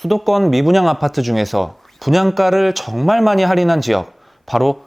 수도권 미분양 아파트 중에서 분양가를 정말 많이 할인한 지역, 바로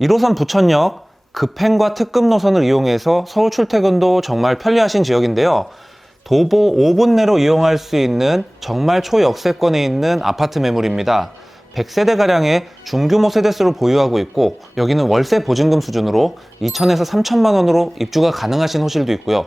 1호선 부천역 급행과 특급 노선을 이용해서 서울 출퇴근도 정말 편리하신 지역인데요. 도보 5분 내로 이용할 수 있는 정말 초역세권에 있는 아파트 매물입니다. 100세대가량의 중규모 세대수를 보유하고 있고 여기는 월세 보증금 수준으로 2천에서 3천만 원으로 입주가 가능하신 호실도 있고요.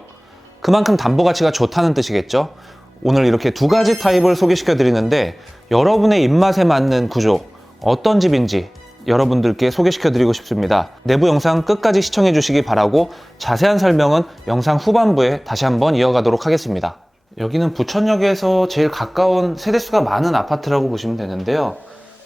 그만큼 담보 가치가 좋다는 뜻이겠죠. 오늘 이렇게 두 가지 타입을 소개시켜 드리는데 여러분의 입맛에 맞는 구조 어떤 집인지 여러분들께 소개시켜 드리고 싶습니다. 내부 영상 끝까지 시청해 주시기 바라고 자세한 설명은 영상 후반부에 다시 한번 이어가도록 하겠습니다. 여기는 부천역에서 제일 가까운 세대수가 많은 아파트라고 보시면 되는데요.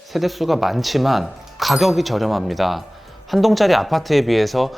세대수가 많지만 가격이 저렴합니다. 한 동짜리 아파트에 비해서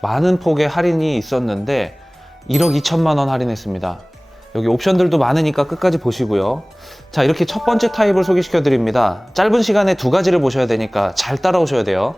많은 폭의 할인이 있었는데 1억 2천만 원 할인했습니다. 여기 옵션들도 많으니까 끝까지 보시고요. 자, 이렇게 첫 번째 타입을 소개시켜 드립니다. 짧은 시간에 두 가지를 보셔야 되니까 잘 따라오셔야 돼요.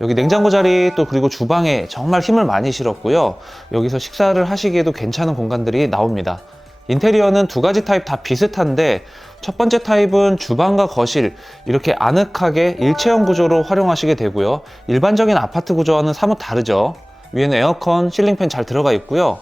여기 냉장고 자리 또 그리고 주방에 정말 힘을 많이 실었고요. 여기서 식사를 하시기에도 괜찮은 공간들이 나옵니다. 인테리어는 두 가지 타입 다 비슷한데 첫 번째 타입은 주방과 거실 이렇게 아늑하게 일체형 구조로 활용하시게 되고요. 일반적인 아파트 구조와는 사뭇 다르죠. 위에는 에어컨, 실링팬 잘 들어가 있고요.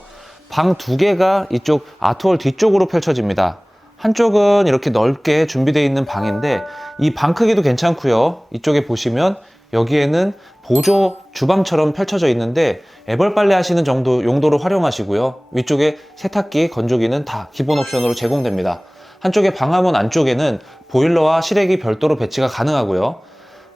방 두 개가 이쪽 아트월 뒤쪽으로 펼쳐집니다. 한쪽은 이렇게 넓게 준비되어 있는 방인데 이 방 크기도 괜찮고요. 이쪽에 보시면 여기에는 보조 주방처럼 펼쳐져 있는데 애벌 빨래 하시는 정도 용도로 활용하시고요. 위쪽에 세탁기, 건조기는 다 기본 옵션으로 제공됩니다. 한쪽에 방화문 안쪽에는 보일러와 실외기 별도로 배치가 가능하고요.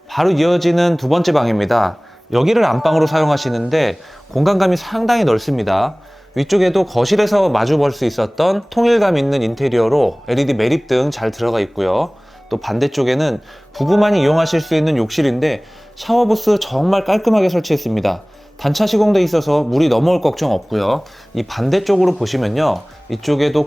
바로 이어지는 두 번째 방입니다. 여기를 안방으로 사용하시는데 공간감이 상당히 넓습니다. 위쪽에도 거실에서 마주 볼 수 있었던 통일감 있는 인테리어로 LED 매립 등 잘 들어가 있고요. 또 반대쪽에는 부부만이 이용하실 수 있는 욕실인데 샤워부스 정말 깔끔하게 설치했습니다. 단차 시공돼 있어서 물이 넘어올 걱정 없고요. 이 반대쪽으로 보시면요. 이쪽에도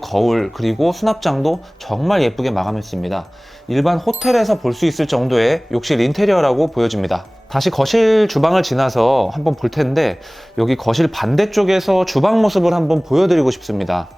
거울 그리고 수납장도 정말 예쁘게 마감했습니다. 일반 호텔에서 볼 수 있을 정도의 욕실 인테리어라고 보여집니다. 다시 거실 주방을 지나서 한번 볼 텐데 여기 거실 반대쪽에서 주방 모습을 한번 보여드리고 싶습니다.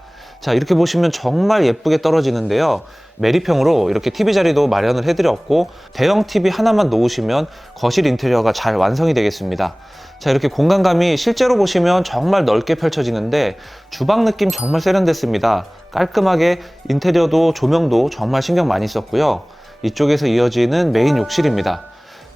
자 이렇게 보시면 정말 예쁘게 떨어지는데요. 매립형으로 이렇게 TV 자리도 마련을 해드렸고 대형 TV 하나만 놓으시면 거실 인테리어가 잘 완성이 되겠습니다. 자 이렇게 공간감이 실제로 보시면 정말 넓게 펼쳐지는데 주방 느낌 정말 세련됐습니다. 깔끔하게 인테리어도 조명도 정말 신경 많이 썼고요. 이쪽에서 이어지는 메인 욕실입니다.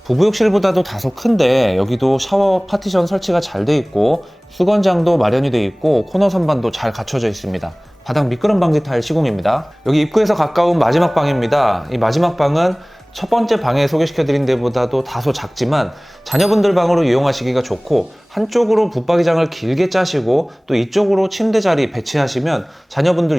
부부 욕실보다도 다소 큰데 여기도 샤워 파티션 설치가 잘 돼 있고 수건장도 마련이 돼 있고 코너 선반도 잘 갖춰져 있습니다. 바닥 미끄럼 방지 타일 시공입니다. 여기 입구에서 가까운 마지막 방입니다. 이 마지막 방은 첫 번째 방에 소개시켜 드린 데보다도 다소 작지만 자녀분들 방으로 이용하시기가 좋고 한쪽으로 붙박이장을 길게 짜시고 또 이쪽으로 침대 자리 배치하시면 자녀분들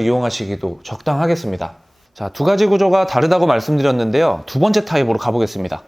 이용하시기도 적당하겠습니다. 자, 두 가지 구조가 다르다고 말씀드렸는데요. 두 번째 타입으로 가보겠습니다.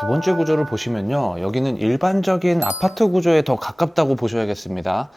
두 번째 구조를 보시면요. 여기는 일반적인 아파트 구조에 더 가깝다고 보셔야겠습니다.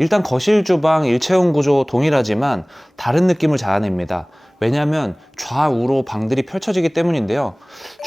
일단 거실 주방 일체형 구조 동일하지만 다른 느낌을 자아냅니다. 왜냐하면 좌우로 방들이 펼쳐지기 때문인데요.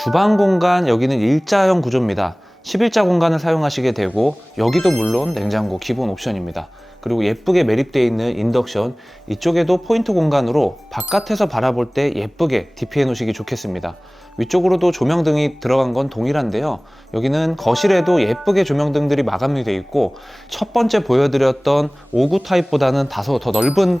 주방 공간 여기는 일자형 구조입니다. 11자 공간을 사용하시게 되고 여기도 물론 냉장고 기본 옵션입니다. 그리고 예쁘게 매립되어 있는 인덕션 이쪽에도 포인트 공간으로 바깥에서 바라볼 때 예쁘게 DP 해 놓으시기 좋겠습니다. 위쪽으로도 조명등이 들어간 건 동일한데요. 여기는 거실에도 예쁘게 조명등들이 마감이 되어 있고 첫 번째 보여드렸던 5구 타입보다는 다소 더 넓은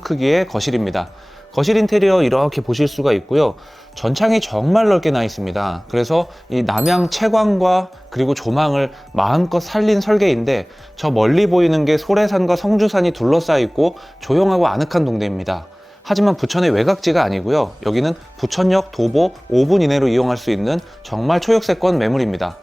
크기의 거실입니다. 거실 인테리어 이렇게 보실 수가 있고요. 전창이 정말 넓게 나 있습니다. 그래서 이 남향 채광과 그리고 조망을 마음껏 살린 설계인데 저 멀리 보이는 게 소래산과 성주산이 둘러싸여 있고 조용하고 아늑한 동네입니다. 하지만 부천의 외곽지가 아니고요. 여기는 부천역 도보 5분 이내로 이용할 수 있는 정말 초역세권 매물입니다.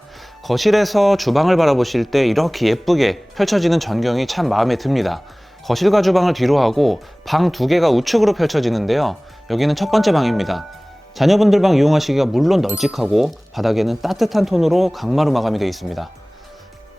거실에서 주방을 바라보실 때 이렇게 예쁘게 펼쳐지는 전경이 참 마음에 듭니다. 거실과 주방을 뒤로 하고 방 두 개가 우측으로 펼쳐지는데요. 여기는 첫 번째 방입니다. 자녀분들 방 이용하시기가 물론 널찍하고 바닥에는 따뜻한 톤으로 강마루 마감이 되어 있습니다.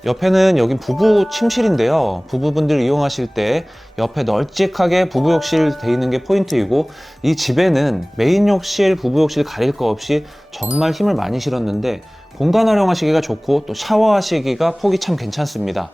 옆에는 여긴 부부 침실인데요. 부부분들 이용하실 때 옆에 널찍하게 부부 욕실 돼 있는 게 포인트이고 이 집에는 메인 욕실, 부부 욕실 가릴 거 없이 정말 힘을 많이 실었는데 공간 활용하시기가 좋고 또 샤워하시기가 폭이 참 괜찮습니다.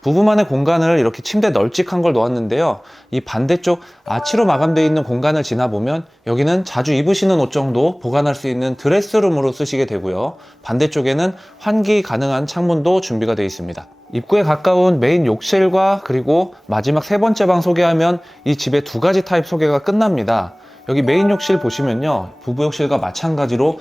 부부만의 공간을 이렇게 침대 널찍한 걸 놓았는데요. 이 반대쪽 아치로 마감되어 있는 공간을 지나 보면 여기는 자주 입으시는 옷 정도 보관할 수 있는 드레스룸으로 쓰시게 되고요. 반대쪽에는 환기 가능한 창문도 준비가 되어 있습니다. 입구에 가까운 메인 욕실과 그리고 마지막 세 번째 방 소개하면 이 집의 두 가지 타입 소개가 끝납니다. 여기 메인 욕실 보시면요. 부부 욕실과 마찬가지로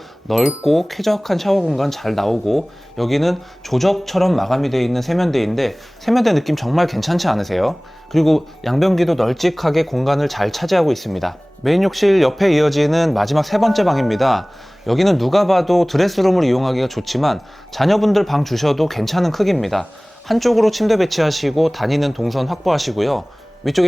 넓고 쾌적한 샤워 공간 잘 나오고 여기는 조적처럼 마감이 되어 있는 세면대인데 세면대 느낌 정말 괜찮지 않으세요? 그리고 양변기도 널찍하게 공간을 잘 차지하고 있습니다. 메인 욕실 옆에 이어지는 마지막 세 번째 방입니다. 여기는 누가 봐도 드레스룸을 이용하기가 좋지만 자녀분들 방 주셔도 괜찮은 크기입니다. 한쪽으로 침대 배치하시고 다니는 동선 확보하시고요. 위쪽에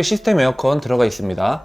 시스템 에어컨 들어가 있습니다.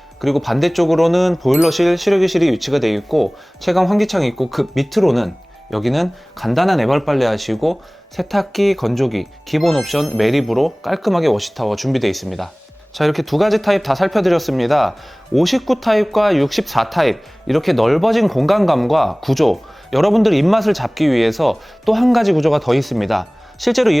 그리고 반대쪽으로는 보일러실, 실외기실이 위치가 되어 있고 채광 환기창이 있고 그 밑으로는 여기는 간단한 애벌 빨래 하시고 세탁기, 건조기, 기본 옵션 매립으로 깔끔하게 워시타워 준비되어 있습니다. 자 이렇게 두 가지 타입 다 살펴드렸습니다. 59 타입과 64 타입 이렇게 넓어진 공간감과 구조 여러분들 입맛을 잡기 위해서 또 한 가지 구조가 더 있습니다. 실제로 이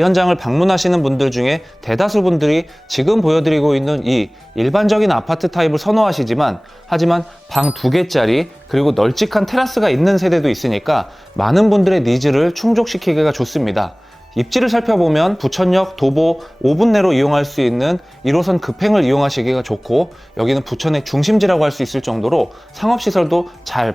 현장을 방문하시는 분들 중에 대다수 분들이 지금 보여드리고 있는 이 일반적인 아파트 타입을 선호하시지만 하지만 방 두 개짜리 그리고 널찍한 테라스가 있는 세대도 있으니까 많은 분들의 니즈를 충족시키기가 좋습니다. 입지를 살펴보면 부천역 도보 5분 내로 이용할 수 있는 1호선 급행을 이용하시기가 좋고 여기는 부천의 중심지라고 할 수 있을 정도로 상업시설도 잘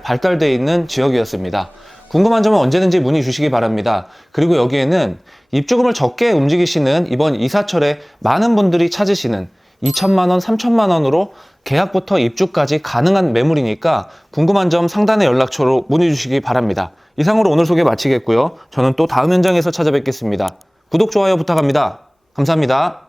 발달되어 있는 지역이었습니다. 궁금한 점은 언제든지 문의 주시기 바랍니다. 그리고 여기에는 입주금을 적게 움직이시는 이번 이사철에 많은 분들이 찾으시는 2천만 원, 3천만 원으로 계약부터 입주까지 가능한 매물이니까 궁금한 점 상단의 연락처로 문의 주시기 바랍니다. 이상으로 오늘 소개 마치겠고요. 저는 또 다음 현장에서 찾아뵙겠습니다. 구독, 좋아요 부탁합니다. 감사합니다.